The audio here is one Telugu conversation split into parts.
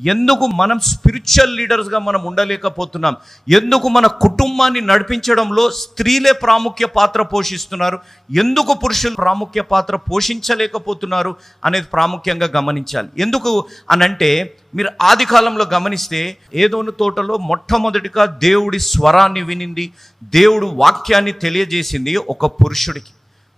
ఎందుకు మనం స్పిరిచువల్ లీడర్స్గా మనం ఉండలేకపోతున్నాం? ఎందుకు మన కుటుంబాన్ని నడిపించడంలో స్త్రీలే ప్రాముఖ్య పాత్ర పోషిస్తున్నారు? ఎందుకు పురుషులు ప్రాముఖ్య పాత్ర పోషించలేకపోతున్నారు అనేది ప్రాముఖ్యంగా గమనించాలి. ఎందుకు అనంటే మీరు ఆది కాలంలో గమనిస్తే ఏదోను తోటలో మొట్టమొదటిగా దేవుడి స్వరాన్ని వినింది దేవుడు వాక్యాన్ని తెలియజేసింది ఒక పురుషుడికి.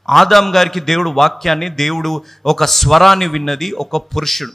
ఆదాం గారికి దేవుడు వాక్యాన్ని దేవుడు ఒక స్వరాన్ని విన్నది ఒక పురుషుడు.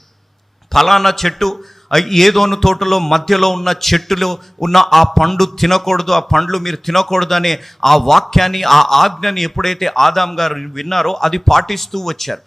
ఫలానా చెట్టు ఏదోను తోటలో మధ్యలో ఉన్న చెట్టులో ఉన్న ఆ పండు తినకూడదు ఆ పండ్లు మీరు తినకూడదు అనే ఆ వాక్యాన్ని ఆ ఆజ్ఞని ఎప్పుడైతే ఆదాం గారు విన్నారో అది పాటిస్తూ వచ్చారు.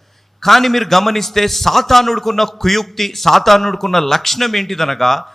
కానీ మీరు గమనిస్తే సాతానుడుకున్న కుయుక్తి సాతానుడుకున్న లక్షణం ఏంటిదనగా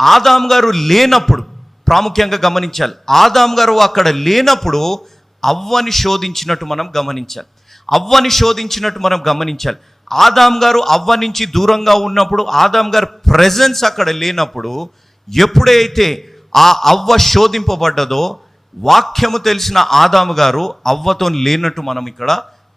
ఆదాం గారు లేనప్పుడు ప్రాముఖ్యంగా గమనించాలి ఆదాం గారు అక్కడ లేనప్పుడు అవ్వని శోధించినట్టు మనం గమనించాలి. అవ్వని శోధించినట్టు మనం గమనించాలి. ఆదాం గారు అవ్వ నుంచి దూరంగా ఉన్నప్పుడు ఆదాం గారు ప్రెజెన్స్ అక్కడ లేనప్పుడు ఎప్పుడైతే ఆ అవ్వ శోధింపబడ్డదో వాక్యము తెలిసిన ఆదాము గారు అవ్వతో లేనట్టు మనం ఇక్కడ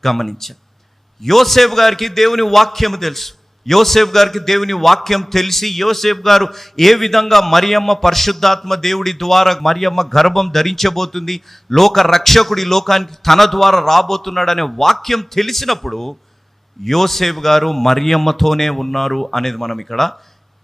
గమనించాం. యోసేఫ్ గారికి దేవుని వాక్యము తెలుసు. యోసేఫ్ గారికి దేవుని వాక్యం తెలిసి యోసేఫ్ గారు ఏ విధంగా మరియమ్మ పరిశుద్ధాత్మ దేవుడి ద్వారా మరియమ్మ గర్భం ధరించబోతుంది లోక రక్షకుడి లోకానికి తన ద్వారా రాబోతున్నాడనే వాక్యం తెలిసినప్పుడు యోసేఫ్ గారు మరియమ్మతోనే ఉన్నారు అనేది మనం ఇక్కడ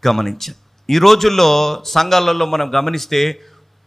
గమనించాం. ఈ రోజుల్లో సంఘాలలో మనం గమనిస్తే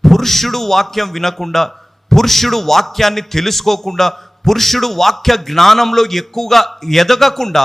పురుషుడు వాక్యం వినకుండా పురుషుడు వాక్యాన్ని తెలుసుకోకుండా పురుషుడు వాక్య జ్ఞానంలో ఎక్కువగా ఎదగకుండా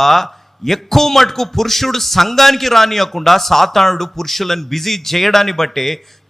ఎక్కువ మటుకు పురుషుడు సంఘానికి రానియకుండా సాతానుడు పురుషులను బిజీ చేయడాన్ని బట్టే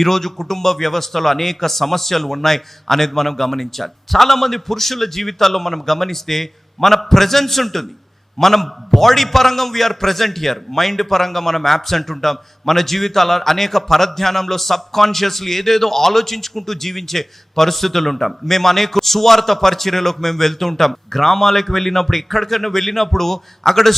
ఈరోజు కుటుంబ వ్యవస్థలో అనేక సమస్యలు ఉన్నాయి అనేది మనం గమనించాలి. చాలామంది పురుషుల జీవితాల్లో మనం గమనిస్తే మన ప్రజెన్స్ ఉంటుంది. మనం బాడీ పరంగా వీఆర్ ప్రజెంట్ హియర్ మైండ్ పరంగా మనం యాబ్సెంట్ ఉంటాం. మన జీవితాల అనేక పరధ్యానంలో సబ్ కాన్షియస్లీ ఏదేదో ఆలోచించుకుంటూ జీవించే పరిస్థితులు ఉంటాం. మేము అనేక సువార్త పరిచర్యలోకి మేము వెళ్తూ ఉంటాం. గ్రామాలకు వెళ్ళినప్పుడు ఎక్కడికైనా వెళ్ళినప్పుడు అక్కడ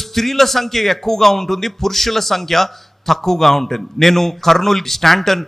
స్త్రీల సంఖ్య ఎక్కువగా ఉంటుంది పురుషుల సంఖ్య తక్కువగా ఉంటుంది. నేను కర్నూలు స్టాంటన్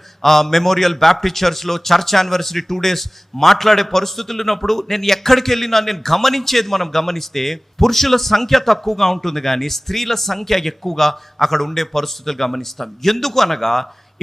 మెమోరియల్ బ్యాప్టిస్ట్ చర్చ్లో చర్చ్ యానివర్సరీ టూ డేస్ మాట్లాడే పరిస్థితులు ఉన్నప్పుడు నేను ఎక్కడికి వెళ్ళినా నేను గమనించేది మనం గమనిస్తే పురుషుల సంఖ్య తక్కువగా ఉంటుంది కానీ స్త్రీల సంఖ్య ఎక్కువగా అక్కడ ఉండే పరిస్థితులు గమనిస్తాం. ఎందుకు అనగా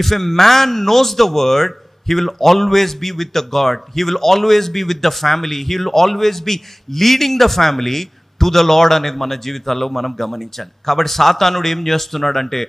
if a man knows the word he will always be with the God he will always be with the family he will always be leading the family to the Lord అనేది మన జీవితాల్లో మనం గమనించాలి. కాబట్టి సాతానుడు ఏం చేస్తున్నాడంటే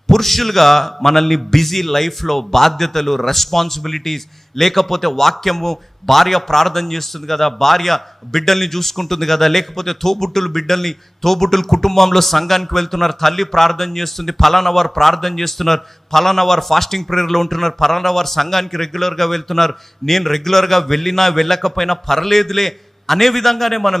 పురుషులుగా మనల్ని బిజీ లైఫ్లో బాధ్యతలు రెస్పాన్సిబిలిటీస్ లేకపోతే వాక్యము భార్య ప్రార్థన చేస్తుంది కదా భార్య బిడ్డల్ని చూసుకుంటుంది కదా లేకపోతే తోబుట్టులు బిడ్డల్ని తోబుట్టులు కుటుంబంలో సంఘానికి వెళ్తున్నారు తల్లి ప్రార్థన చేస్తుంది ఫలానా వారు ప్రార్థన చేస్తున్నారు ఫలానా వారు ఫాస్టింగ్ ప్రేయర్లో ఉంటున్నారు ఫలానా వారు సంఘానికి రెగ్యులర్గా వెళ్తున్నారు నేను రెగ్యులర్గా వెళ్ళినా వెళ్ళకపోయినా పర్లేదులే అనే విధంగానే మనం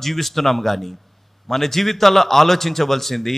జీవిస్తున్నాం కానీ మన జీవితాల్లో ఆలోచించవలసింది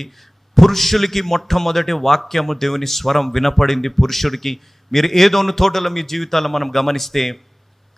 పురుషులకి మొట్టమొదటి వాక్యము దేవుని స్వరం వినపడింది. పురుషుడికి మీరు ఏదోను తోటలో మీ జీవితాలు మనం గమనిస్తే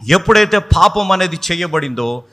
ఎప్పుడైతే పాపం అనేది చేయబడిందో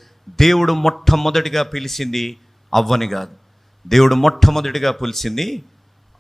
దేవుడు మొట్టమొదటిగా పిలిచింది అవ్వని కాదు. దేవుడు మొట్టమొదటిగా పిలిచింది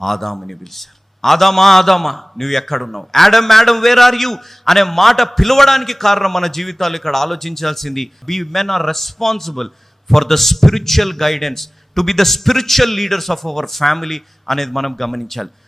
ఆదాముని పిలిచారు. ఆదామా ఆదామా నువ్వు ఎక్కడున్నావు? Adam Adam where are you అనే మాట పిలవడానికి కారణం మన జీవితాలు ఇక్కడ ఆలోచించాల్సింది. Be men are responsible for the spiritual guidance to be the spiritual leaders of our family అనేది మనం గమనించాలి.